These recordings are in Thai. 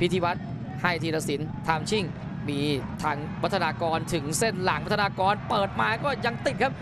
พิธีวัตรให้ธีรศิลป์ทามชิ่ง มีทางวัฒนากรถึงเส้นหลังวัฒนากรเปิดมาก็ยังติดครับ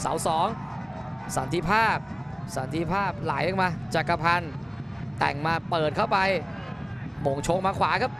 เสาสองสันติภาพ สันติภาพไหลออกมาจักรพันธ์แต่งมาเปิดเข้าไปโมงโชงมาขวาครับ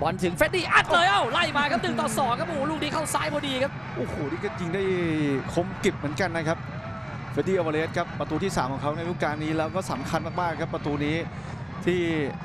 บอลถึงเฟดดี้อัดเลยเอ้าไล่มาครับ1ต่อ2ครับโอ้ลูกนี้เข้าซ้ายพอดีครับโอ้โหนี่ก็ยิงได้คมกริบเหมือนกันนะครับเฟดดี้อเวเรสครับประตูที่ 3 ของเขาในฤดูกาลนี้แล้วก็สำคัญมากๆครับประตูนี้ ที่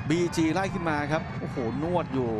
BG ไล่ขึ้นมาครับ โอ้โห นวดอยู่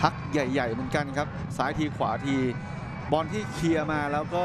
พักใหญ่ ๆ เหมือนกันครับ ซ้ายทีขวาที บอลที่เคลียร์มาแล้วก็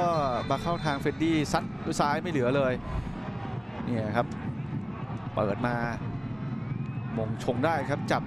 มาเข้าทางเฟดดี้ซัดด้วยซ้ายไม่เหลือเลย เนี่ยครับ เปิดมามงชงได้ครับจับ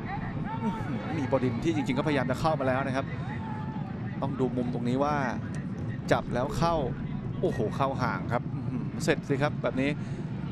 อื้อหือมีบดินที่จริง ๆ ก็พยายามจะเข้ามาแล้วนะครับ ต้องดูมุมตรงนี้ว่าจับแล้วเข้า โอ้โห เข้าห่างครับ เสร็จสิครับแบบนี้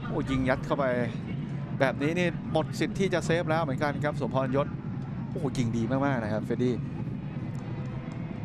โอ้ยิงยัดเข้าไป แบบนี้นี่หมดสิทธิ์ที่จะเซฟแล้วเหมือนกันครับสมพรยศ โอ้โหยิงดีมาก ๆ นะครับเฟรดดี้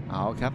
เอาครับ